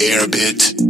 airbit.com.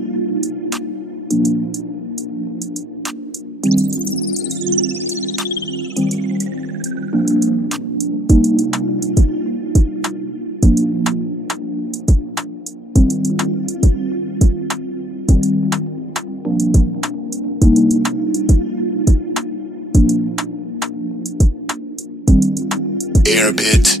airbit.com.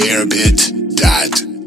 airbit.com.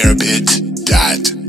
airbit.com.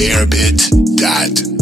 airbit.com.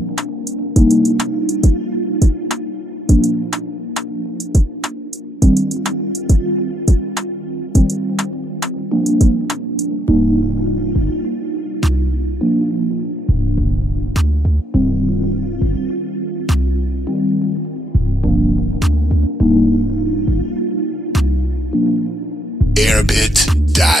airpit.com.